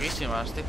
poquísimas, tío.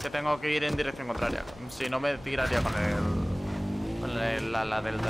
Que tengo que ir en dirección contraria. Si no me tiraría con el... Con el, la, la delta.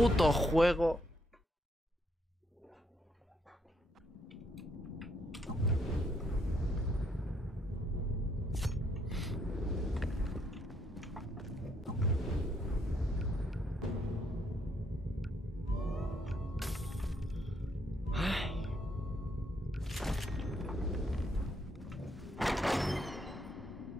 Puto juego.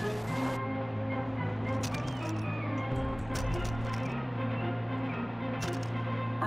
A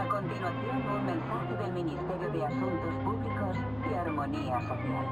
continuación, un mensaje del Ministerio de Asuntos Públicos y Armonía Social.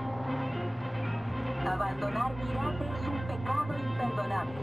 Abandonar Kirate es un pecado imperdonable.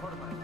quarterback.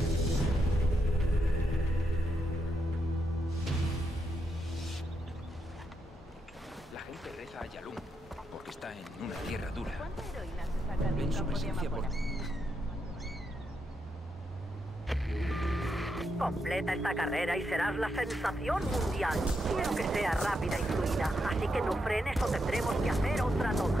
Completa esta carrera y serás la sensación mundial. Quiero que sea rápida y fluida, así que no frenes o tendremos que hacer otra toma.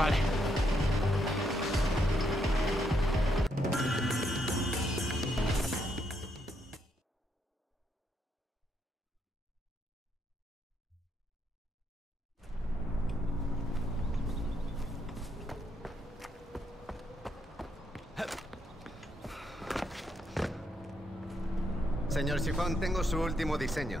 Señor Sifón, tengo su último diseño.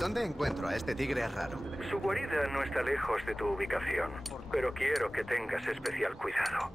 ¿Dónde encuentro a este tigre raro? Su guarida no está lejos de tu ubicación, pero quiero que tengas especial cuidado.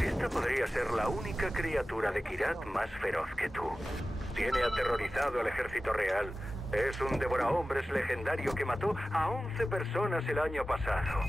Esta podría ser la única criatura de Kirat más feroz que tú. Tiene aterrorizado al ejército real. Es un devorahombres legendario que mató a 11 personas el año pasado.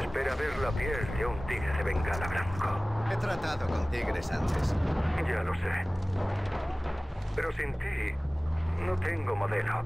Espera ver la piel de un tigre de bengala blanco. He tratado con tigres antes. Ya lo sé. Pero sin ti, no tengo modelo.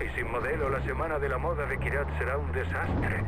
Y sin modelo, la semana de la moda de Kirat será un desastre.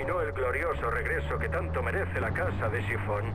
Y no el glorioso regreso que tanto merece la casa de Sifón.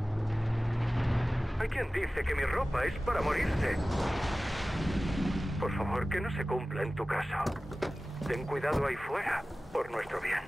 Hay quien dice que mi ropa es para morirse. Por favor, que no se cumpla en tu caso. Ten cuidado ahí fuera, por nuestro bien.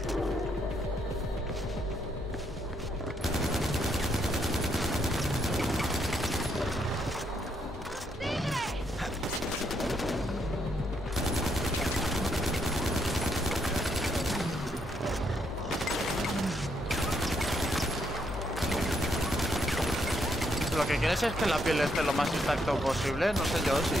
Lo que quieres es que la piel esté lo más intacto posible. No sé yo si...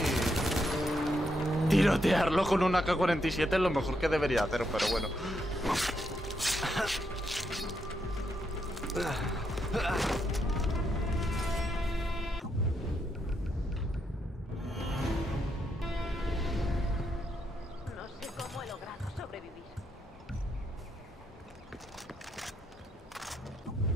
Tirotearlo con una K-47 es lo mejor que debería hacer, pero bueno.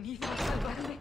Venido a salvarme?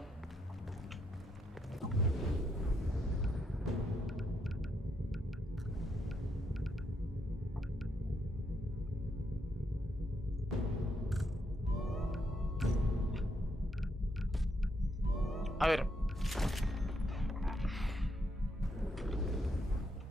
A ver,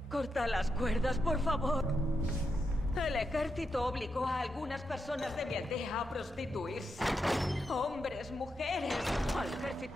Corta las cuerdas, por favor. El ejército obligó a algunas personas de mi aldea a prostituirse. Hombres, mujeres. Al ejército.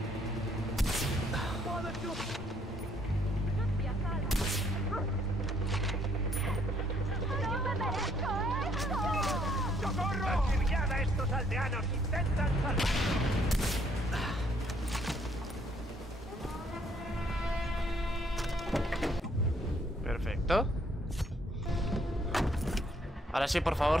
Ahora sí, por favor.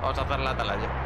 Vamos a hacer la atalaya.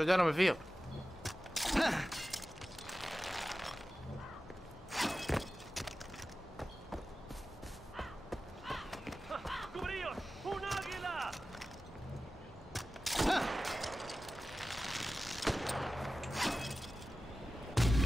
Yo ya no me fío.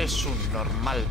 Es un normal.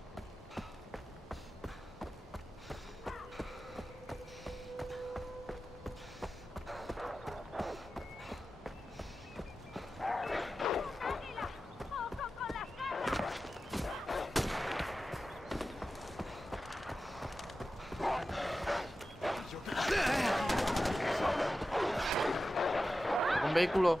Vehículo.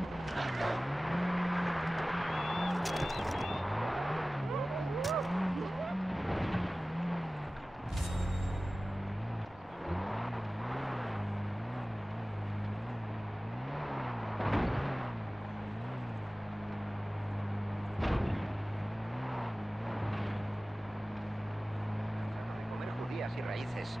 Raíces.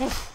Oof.